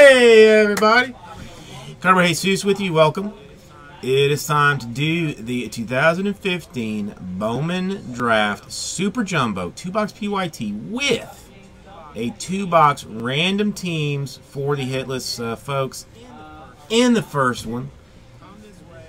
Hey, everybody. Carver Jesus with you. Welcome. It is time to do the 2015 Bowman Draft Super Jumbo 2-box PYT with a 2-box random teams for the hitless uh, folks in the first one.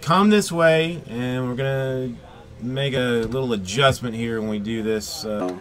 Come this way, and we're going to make a little adjustment here when we do this. Uh,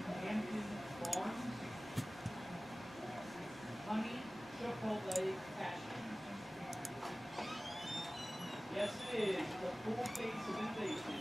Yes, it is. The full face of innovation.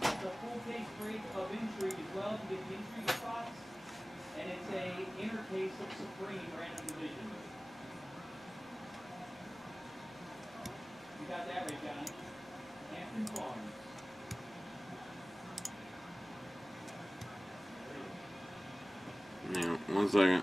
The full face break of intrigue as well to get the intrigue spots. And it's a inner case of supreme random division. You got that right, Johnny. Hampton Farms. Yeah, one second.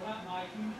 What up, Mikey?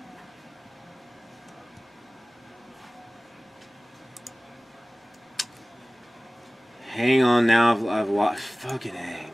Hang on now, I've, I've watched. Fucking A, man.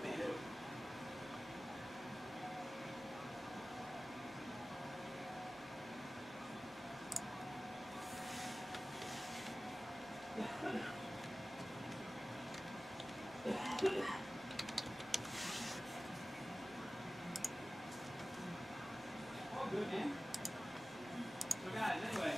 All good, man. So, guys, anyway.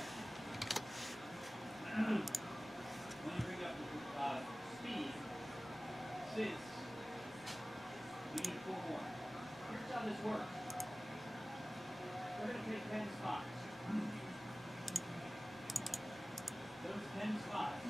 Let me bring up the uh, speed. Since we need four more. Here's how this works. We're going to take 10 spots. Those 10 spots,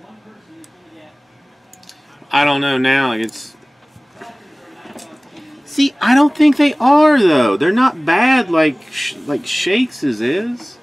one person is going to get. I don't know now. Like it's. See, I don't think they are though. They're not bad like sh- like Shakes is. Spots.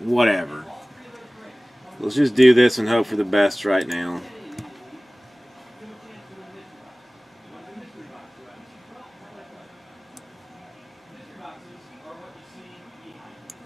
Whatever. Let's just do this and hope for the best right now. Give a chance to win mystery box. You want to do mystery box, right? Well, how about that? Mystery boxes are what you see behind you.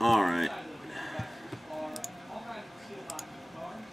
All right. Inside of the mystery boxes are all kinds of steel boxes, cards,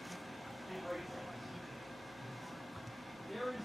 and bracelets. There is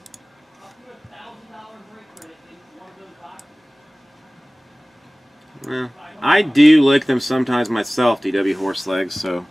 up to a thousand dollar break credit in one of those boxes. Well, I do lick them sometimes myself, DW horse legs. So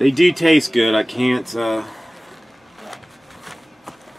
they do taste good. I can't. Uh,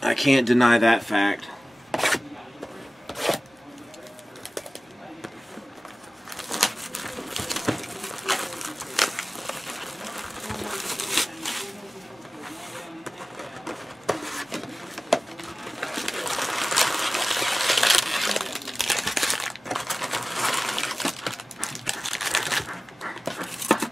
I can't deny that fact.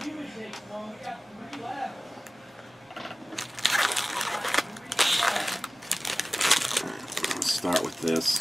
Let's start with this.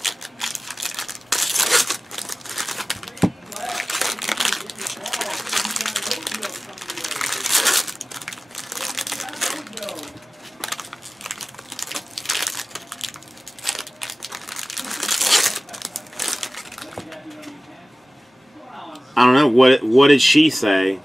I don't know what. What did she say?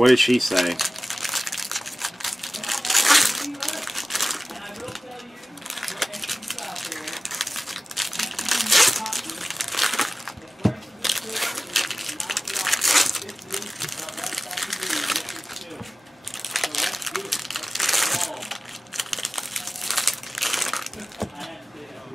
What did she say?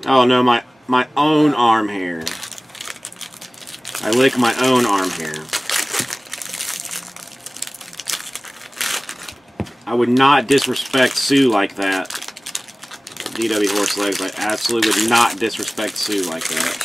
Oh no, my my own arm hair. I lick my own arm hair. I would not disrespect Sue like that. DW horse legs. I absolutely would not disrespect Sue like that.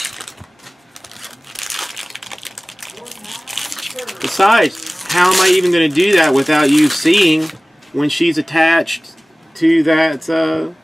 Besides, how am I even going to do that without you seeing when she's attached to that uh,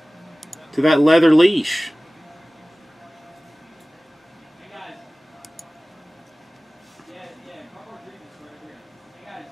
to that leather leash? Hey guys. Yeah, yeah, cardboard treatments right here. Hey guys.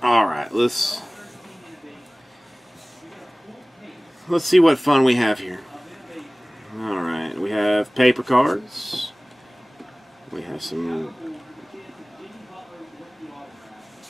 All right, let's let's see what fun we have here. All right, we have paper cards. We have some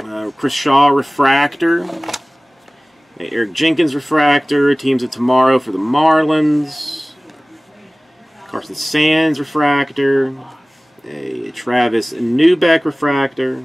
uh, Chris Shaw refractor. Eric Jenkins refractor. Teams of tomorrow for the Marlins. Carson Sands refractor. A Travis Newbeck refractor.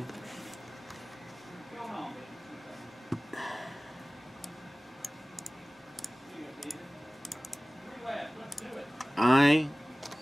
I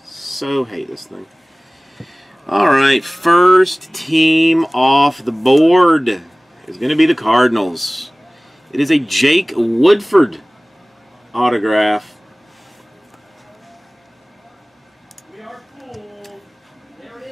so hate this thing. All right, first team off the board is going to be the Cardinals. It is a Jake Woodford autograph.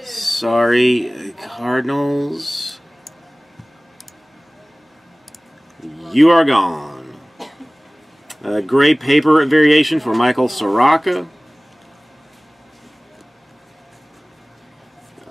Sorry, Cardinals. You are gone. A gray paper variation for Michael Soroka.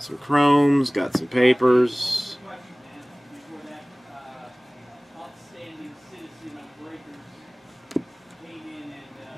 Some chromes, got some papers.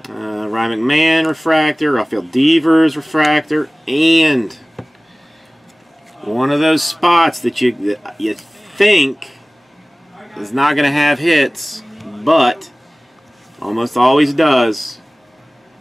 Uh, Ryan McMahon refractor, Rafael Devers refractor, and one of those spots that you that you think is not going to have hits, but almost always does.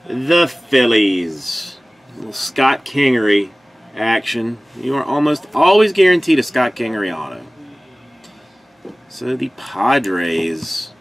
The Phillies, little Scott Kingery action. You are almost always guaranteed a Scott Kingery auto. So the Padres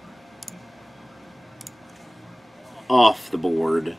off the board.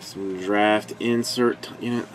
Some draft insert, you know,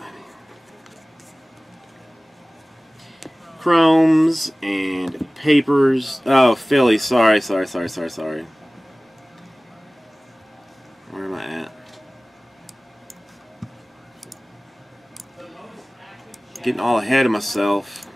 chromes and papers. Oh, Philly. Sorry, sorry, sorry, sorry, sorry. Where am I at? Getting all ahead of myself.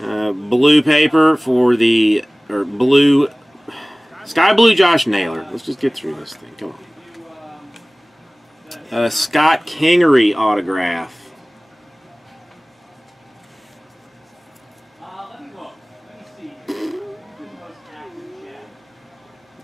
Uh, blue paper for the or blue sky blue Josh Naylor. Let's just get through this thing. Come on. Uh, Scott Kingery autograph.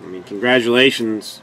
I mean, congratulations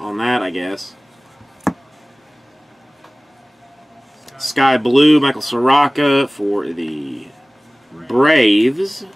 on that, I guess. Sky blue Michael Soroka for the Braves.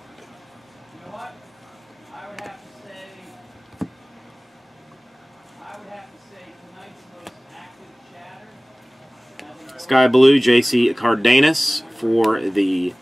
Sky blue JC Cardenas for the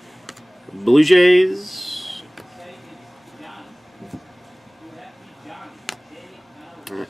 Blue Jays.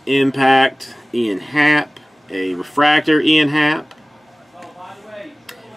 Impact Ian Happ. A refractor Ian Happ. Oh, by the way,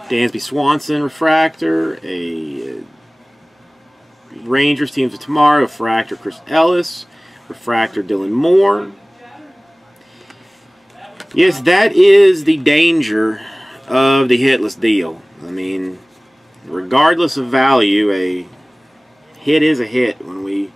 Dansby Swanson refractor, a uh, Rangers teams of tomorrow refractor Chris Ellis, refractor Dylan Moore. Yes, that is the danger of the hitless deal. I mean, regardless of value, a hit is a hit when we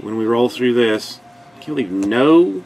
when we roll through this. I can't believe no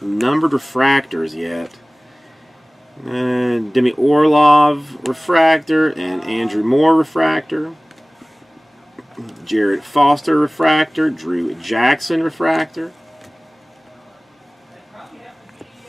numbered refractors yet. Uh, Demi Orlov refractor and Andrew Moore refractor. Jared Foster refractor. Drew Jackson refractor.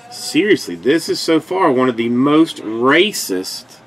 Seriously, this is so far one of the most racist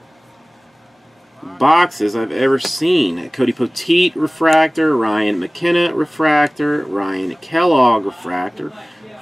boxes I've ever seen. Cody Poteet refractor, Ryan McKenna refractor, Ryan Kellogg refractor,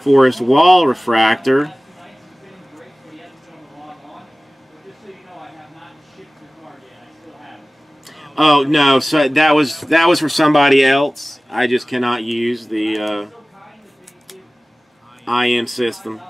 Forrest Wall refractor. tonight's has been great, but he hasn't shown the log on. But just so you know, I have not shipped the card yet. I still have it. Oh no, so that was that was for somebody else. I just cannot use the uh, IM system.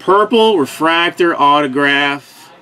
Purple refractor autograph.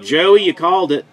Joey, you called it.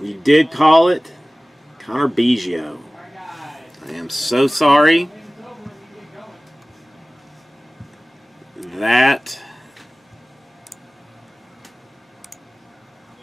You did call it. Connor Biggio. I am so sorry. That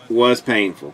was painful.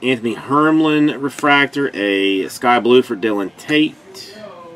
Anthony Hermelyn refractor, a sky blue for Dylan Tate. So,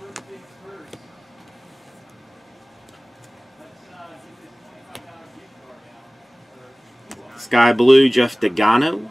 first things first. Let's get this $25 gift card out. for Sky blue, Jeff Degano.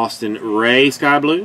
Austin Ray, sky blue.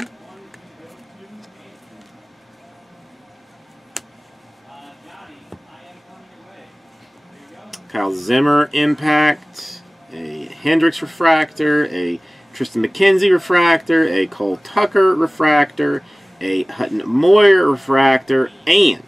Kyle Zimmer, impact. A Hendricks refractor, a Triston McKenzie refractor, a Cole Tucker refractor, a Hutton Moyer refractor, and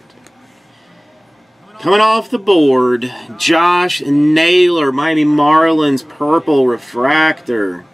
coming off the board, Josh Naylor, Miami Marlins purple refractor.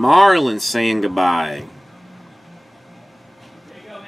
Marlins saying goodbye. Go.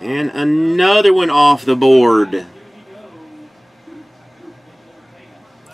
And another one off the board.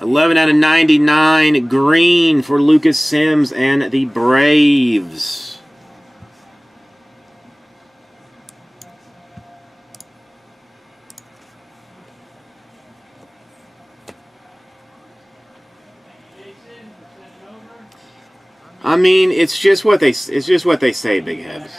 11 out of 99 green for Lucas Sims and the Braves. I mean, it's just what they it's just what they say, Big Heads.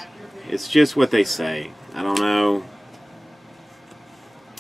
It's just what they say. I don't know.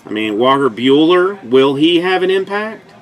I mean, Walker Buehler, will he have an impact?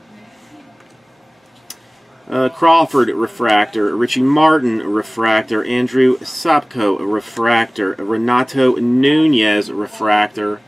Uh, Crawford refractor, Richie Martin refractor, Andrew Sopko refractor, Renato Nunez refractor,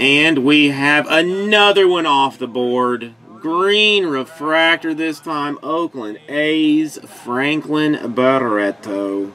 and we have another one off the board. Green refractor this time, Oakland A's, Franklin Barreto.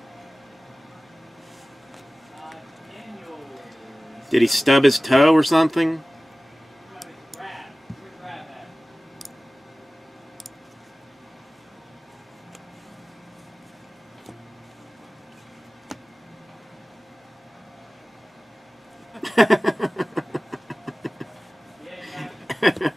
Did he stub his toe or something?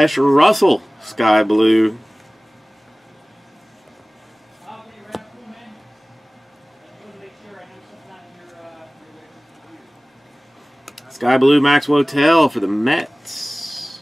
there for some years. Sky blue Max Wotell for the Mets.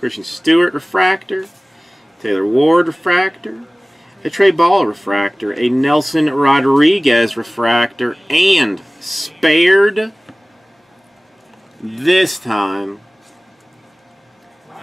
Christin Stewart refractor. Taylor Ward refractor. A Trey Ball refractor. A Nelson Rodriguez refractor. And spared this time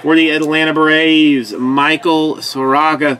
for the Atlanta Braves, Michael Soroka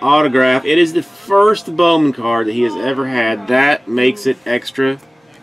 autograph. It is the first Bowman card that he has ever had. That makes it extra,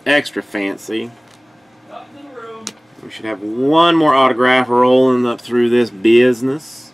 extra fancy. We should have one more autograph rolling up through this business.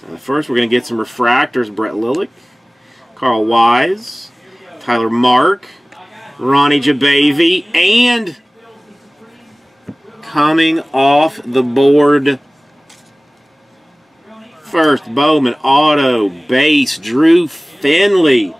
Uh, first, we're going to get some refractors. Brett Lilek, Carl Wise, Tyler Mark, Ronnie Jebavy, and coming off the board First, Bowman Auto Base Drew Finley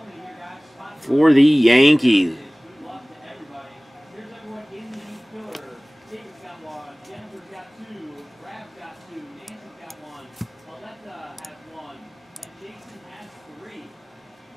for the Yankees. Good luck to everybody. Here's everyone in the filler. David's got one. Jennifer's got two. Brad's got two. Nancy's got one. Aletta has one. And Jason has three.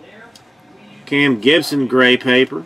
There we Cam Gibson gray paper.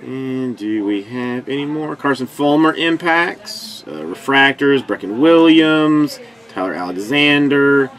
And do we have any more? Carson Fulmer impacts, uh, refractors, Brecken Williams, Tyler Alexander,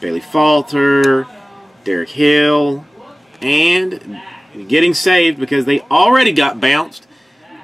Bailey Falter, Derek Hill, and getting saved because they already got bounced.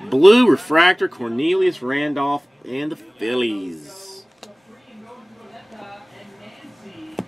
Blue refractor, Cornelius Randolph, and the Phillies. So three and going to Aletta and Nancy.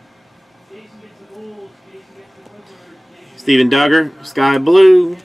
Jason gets the Bulls. Jason gets the Clippers. Jason Steven Duggar, sky blue. Sixers and the Eagles. Brad gets two in intrigue. There we go, guys. There we go. Sky Blue.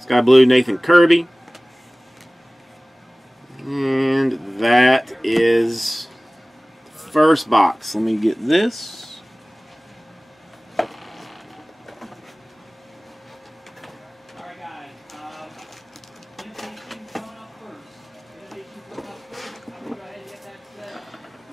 Sky Blue Nathan Kirby. And that is first box. Let me get this. All right, guys. Um, invitation coming up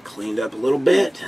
cleaned up a little bit.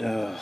Ugh.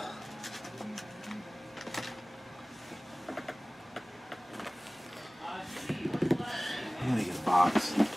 Let me get a box. What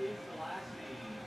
is the last name?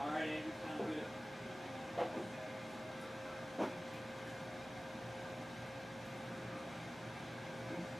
All right, Andrew, sounds good.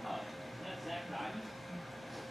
Oh, is that Zach Diamond?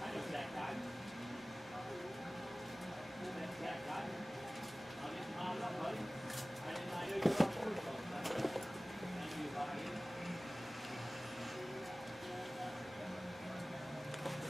I know Zach Diamond. That's Zach Diamond. I'll get you mounted up, buddy. I didn't, I know you're on board, folks. Thank you, buddy.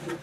Okay.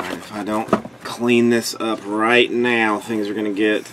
If I don't clean this up right now, things are going to get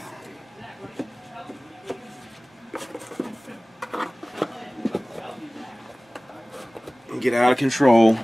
get out of control.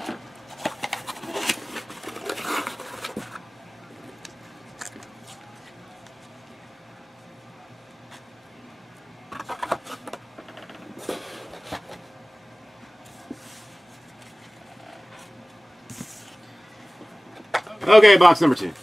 Okay, box number two.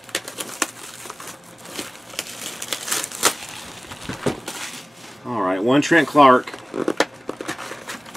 All right, one Trent Clark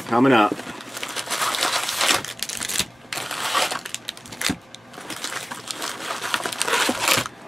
coming up.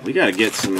We got to get some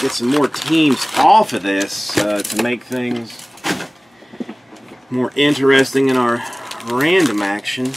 get some more teams off of this uh, to make things more interesting in our random action.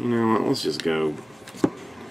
You know what? Let's just go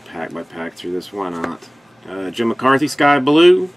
pack by pack through this. Why not? Uh, Jim McCarthy, Sky Blue.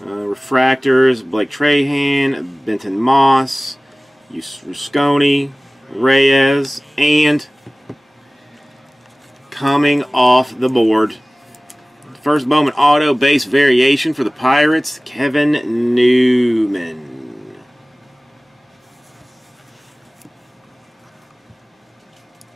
Uh, refractors, Blake Trahan, Benton Moss, Rusconi, Reyes, and coming off the board. First Bowman Auto base variation for the Pirates, Kevin Newman.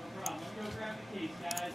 No problem. Let me go grab the case, guys.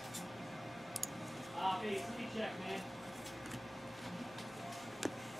Uh, base, let me check, man.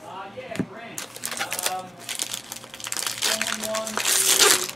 Uh, yeah, Grant. Um, going one is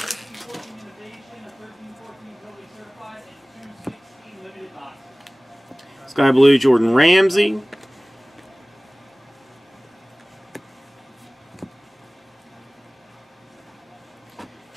1314 Innovation, a 1314 totally certified, and 216 limited boxes. Sky Blue, Jordan Ramsey.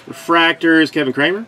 Refractors, Kevin Kramer.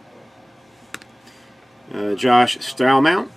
Uh, Josh Staumont.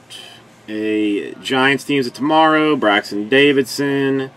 A Giants teams of tomorrow, Braxton Davidson.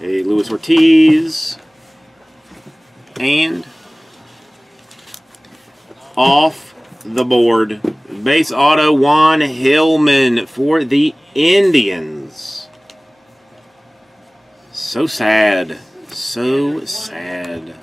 A Luis Ortiz. And off the board. Base auto Juan Hillman for the Indians. So sad. So sad.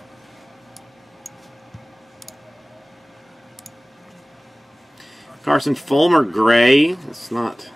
Carson Fulmer Gray. It's not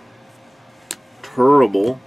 terrible.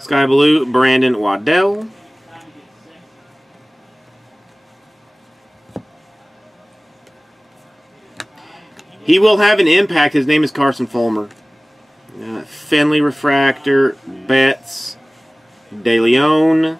Sky Blue, Brandon Waddell. Time to get sick. He will have an impact. His name is Carson Fulmer. Uh, Finley Refractor, Betts, De Leon,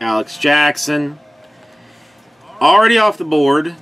Alex Jackson. Already off the board.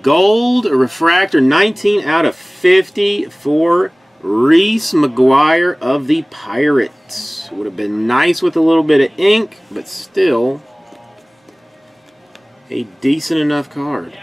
Gold Refractor, 19 out of 50 for Reese McGuire of the Pirates. Would have been nice with a little bit of ink, but still a decent enough card.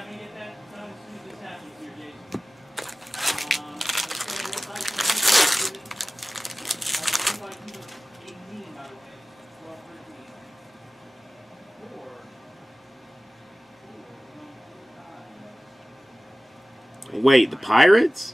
Wait, the Pirates?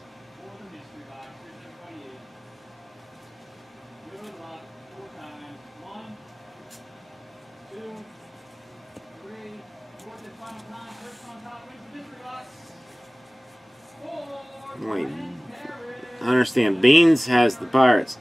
Understand. Beans has the Pirates.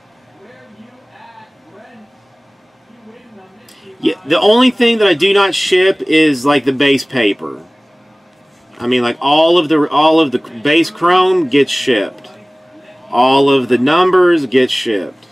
Yeah, the only thing that I do not ship is like the base paper. I mean, like all of the all of the base chrome gets shipped. All of the numbers get shipped.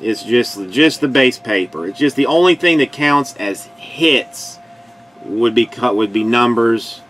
It's just just the base paper. It's just the only thing that counts as hits would be cut would be numbers,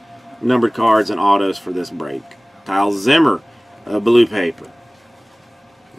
numbered cards, and autos for this break. Kyle Zimmer, uh, blue paper,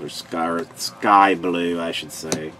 or sky sky blue, I should say.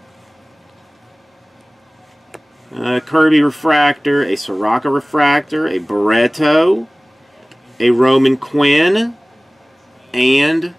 Uh, Kirby Refractor, a Soroka Refractor, a Barreto, a Roman Quinn, and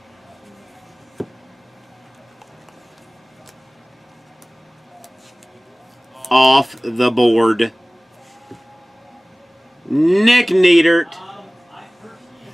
off the board, Nick personally,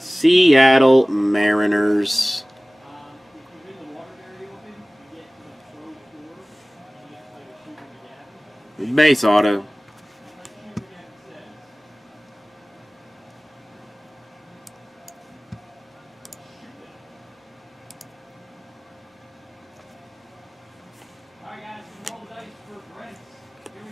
Seattle Mariners. um, if you win the Waterbury Open, you get to the pro tour, and you get to play with Shooter McGavin. Base auto. Like Shooter McGavin says. Alright guys, we roll the dice for Brent. Here we go, on the mystery box. Good auto.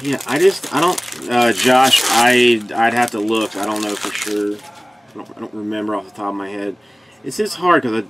Yeah, I just I don't, uh, Josh. I I'd have to look. I don't know for sure. I don't, I don't remember off the top of my head. It's just hard because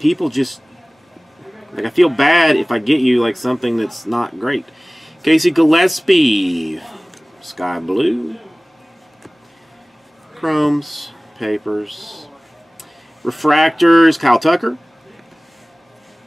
people just like I feel bad if I get you like something that's not great. Casey Gillespie, sky blue, chromes, papers, refractors. Kyle Tucker,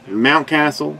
Mountcastle,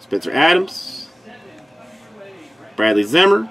Spencer Adams. Bradley Zimmer.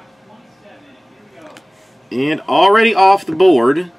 And already off the board,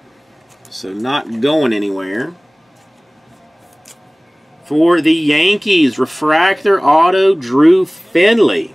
so not going anywhere. For the Yankees, refractor auto Drew Finley.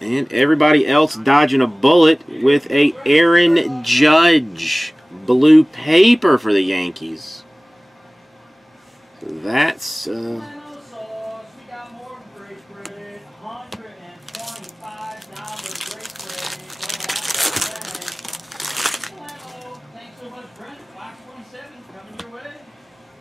And everybody else dodging a bullet with a Aaron Judge blue paper for the Yankees. That's uh, Flannel sauce, we got more great bread. $125 great bread. Go out Flannel. Thanks so much, Brent. Box 27 coming your way.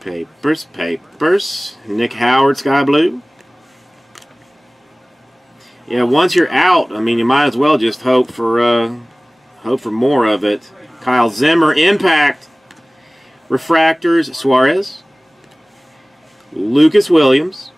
Papers, papers. Nick Howard, Sky Blue. Yeah, once you're out, I mean, you might as well just hope for uh, hope for more of it. Kyle Zimmer, Impact. Refractors, Suarez. Lucas Williams.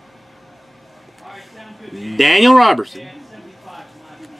Daniel Robertson. And 75 from last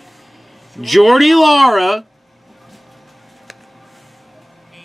night. Jordy Lara.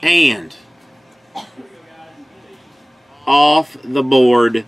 And off the board,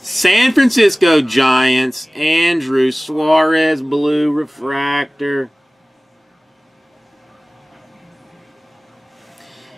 San Francisco Giants, Andrew Suarez, blue refractor.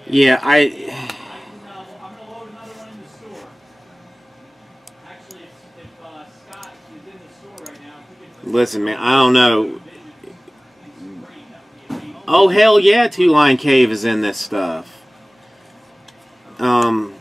Yeah, I. Listen, man, I don't know. Oh hell yeah, Two Line Cave is in this stuff. Um,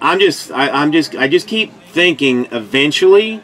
I'm just, I, I'm just, I just keep thinking. Eventually,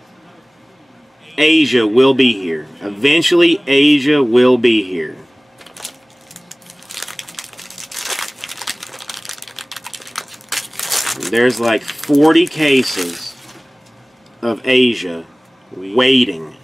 Asia will be here. Eventually, Asia will be here. There's like 40 cases of Asia waiting.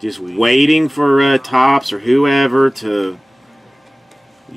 Just waiting for uh, Topps or whoever to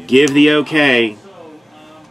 give the okay. So, um,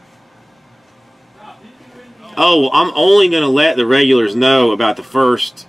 Rob, did you win the Oh, well, I'm only going to let the regulars know about the first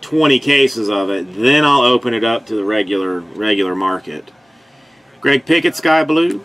20 cases of it. Then I'll open it up to the regular regular market. Greg Pickett, Sky Blue.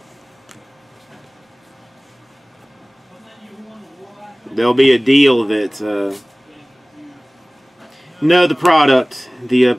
There'll be a deal that. Uh, no, the product. The. Uh,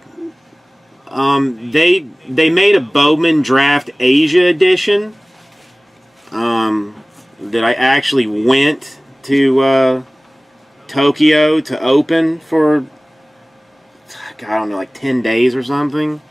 um, they they made a Bowman Draft Asia edition. Um, that I actually went to uh, Tokyo to open for I don't know, like 10 days or something.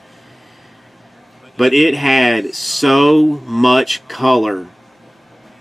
But it had so much color.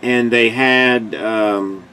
And they had um,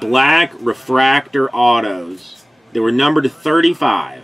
black refractor autos. They were numbered to 35.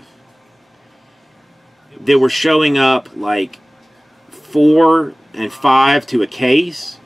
They were showing up like four and five to a case.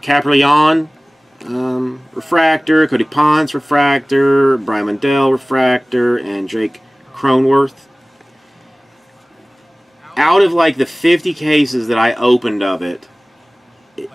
Caprion um, refractor, Cody Ponce refractor, Brian Mundell refractor, and Drake Cronenworth. Out of like the 50 cases that I opened of it,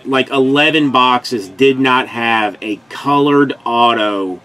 like 11 boxes did not have a colored auto,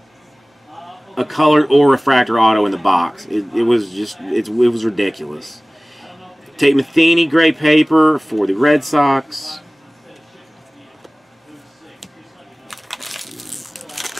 a colored or refractor auto in the box. It, it was just, it, it was ridiculous. Tate Matheny gray paper for the Red Sox.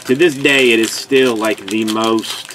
To this day, it is still like the most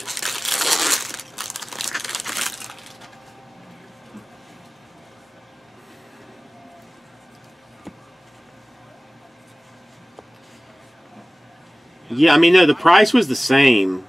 Yeah, I mean, no, the price was the same.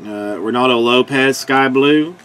Uh, Ronaldo Lopez, Sky Blue.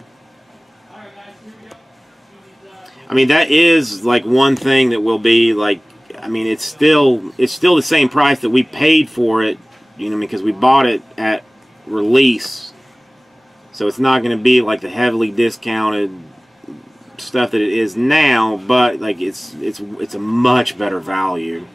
I mean, that is like one thing that will be like. I mean, it's still it's still the same price that we paid for it, you know, because we bought it at release. So it's not going to be like the heavily discounted stuff that it is now, but like it's it's it's a much better value.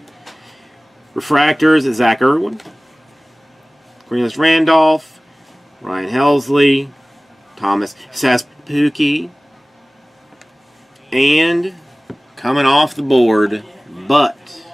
Refractors Zach Irwin. Cornelius Randolph, Ryan Helsley, Thomas Szapucki, and coming off the board, but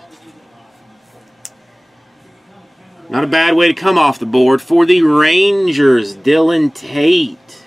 not a bad way to come off the board for the Rangers, Dylan Tate.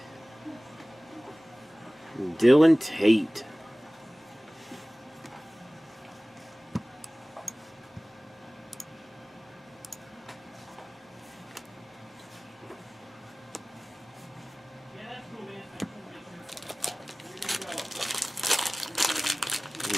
Dylan Tate.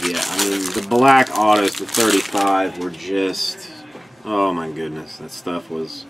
Yeah, I mean, the black autos, the 35, were just... Oh my goodness, that stuff was...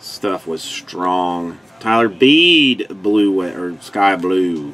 Stuff was strong. Tyler Beede, blue, or sky blue.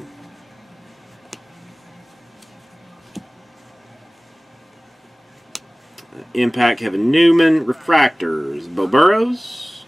Impact Kevin Newman, Refractors, Beau Burrows,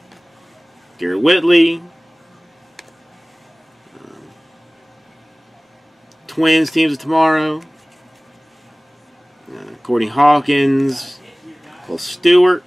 Gary Whitley, um, Twins teams of tomorrow. Uh, Courtney Hawkins, Cole Stewart.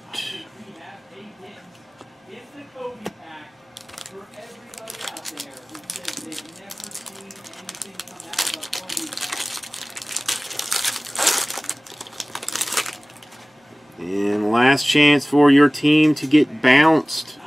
And last chance for your team to get bounced.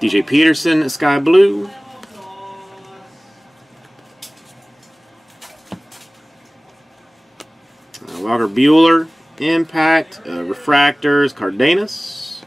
DJ Peterson, Sky Blue. Uh, Walker Buehler, Impact, uh, Refractors, Cardenas,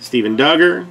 Steven Duggar,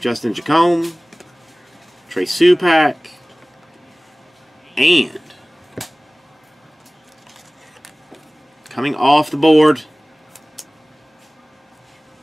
Justin Jacome, Trey Supak, and coming off the board,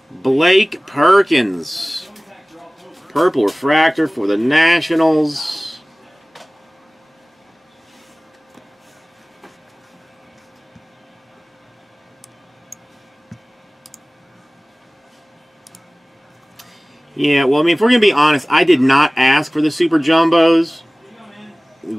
Blake Perkins, Purple Refractor for the Nationals. Yeah, well, I mean, if we're going to be honest, I did not ask for the Super Jumbos.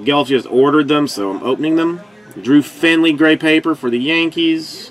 Gelf just ordered them, so I'm opening them. Drew Finley gray paper for the Yankees.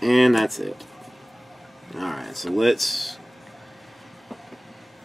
And that's it. Alright, so let's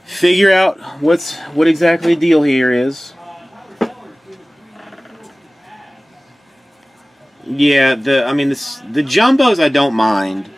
figure out what's what exactly the deal here is. Yeah, the I mean the the jumbos I don't mind.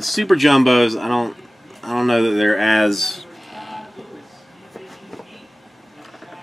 The super jumbos I don't I don't know that they're as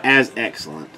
as excellent.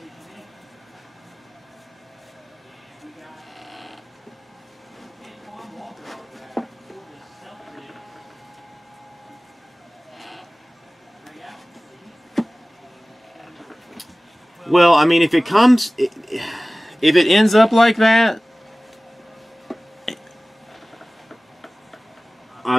Well, I mean, if it comes, if it ends up like that,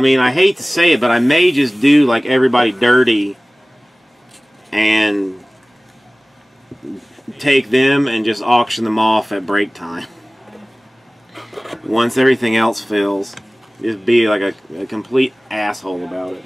I mean, I hate to say it, but I may just do like everybody dirty and take them and just auction them off at break time. Once everything else fills, just be like a, a complete asshole about it.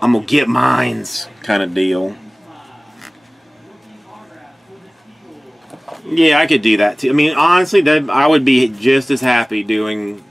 I'm gonna get mines kind of deal. Yeah, I could do that too. I mean, honestly, that I would be just as happy doing,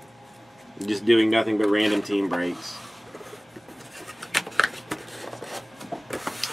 just doing nothing but random team breaks.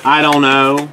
I don't know.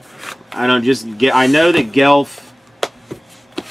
I don't just get. I know that Gelf.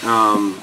Um,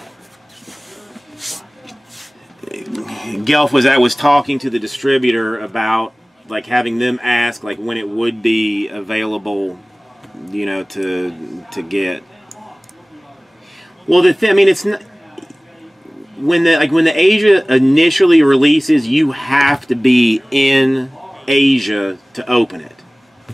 Gelf was I was talking to the distributor about like having them ask like when it would be available, you know, to to get. Well, the thing, I mean, it's not when the like when the Asia initially releases, you have to be in Asia to open it.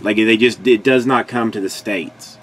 Like they just it does not come to the states.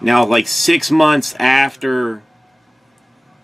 Now, like six months after,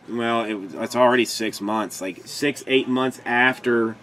well, it, it's already six months. Like six, eight months after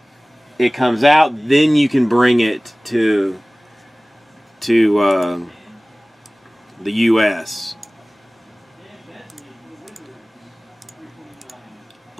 it comes out, then you can bring it to to uh, the U.S.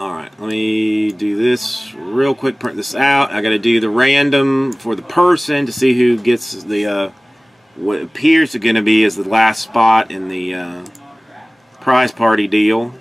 All right, let me do this real quick. Print this out. I got to do the random for the person to see who gets the uh, what appears to going to be is the last spot in the uh, prize party deal.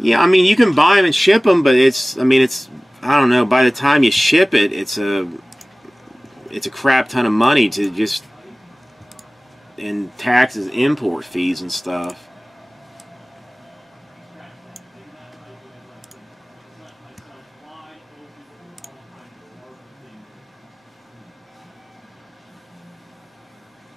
Yeah, I mean you can buy them and ship them, but it's I mean it's I don't know. By the time you ship it, it's a it's a crap ton of money to just and taxes, import fees, and stuff.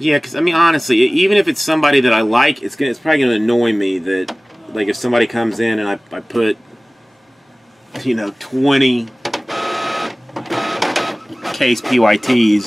Yeah, because I mean, honestly, even if it's somebody that I like, it's gonna, it's probably gonna annoy me that, like, if somebody comes in and I, I put, you know, twenty case PYTs,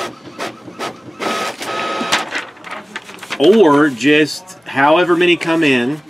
or just however many come in,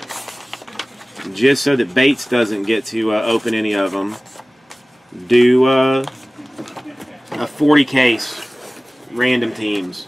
just so that Bates doesn't get to uh, open any of them. Do uh, a forty case random teams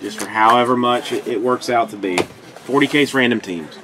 just for however much it works out to be. 40 case random teams.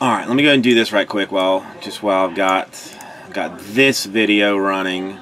All right, let me go and do this right quick while just while I've got got this video running.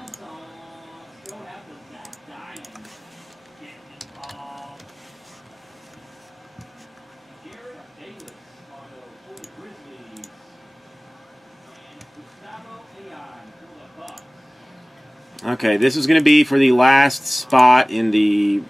Okay, this is going to be for the last spot in the.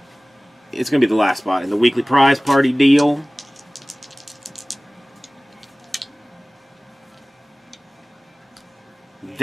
It's going to be the last spot in the weekly prize party deal.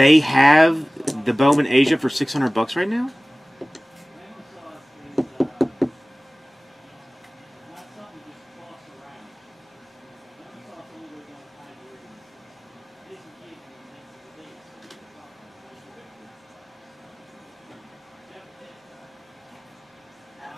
They have the Bowman Asia for 600 bucks right now?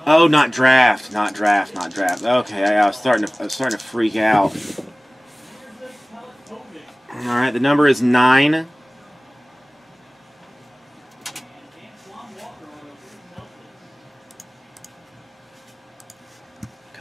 Oh, not draft, not draft, not draft. Okay, I, I was starting to I was starting to freak out. All right, the number is nine.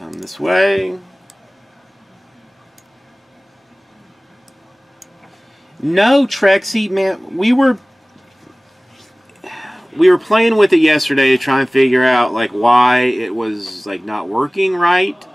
Come this way. No, Trexie, man, we were we were playing with it yesterday to try and figure out like why it was like not working right.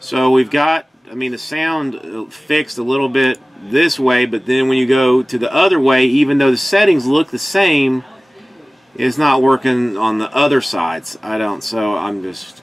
So we've got, I mean, the sound uh, fixed a little bit this way, but then when you go to the other way, even though the settings look the same, it's not working on the other sides. I don't, so I'm just,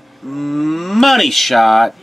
money shot.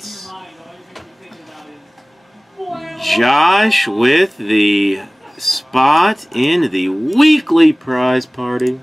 Josh with the spot in the weekly prize party.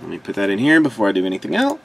Let me put that in here before I do anything else.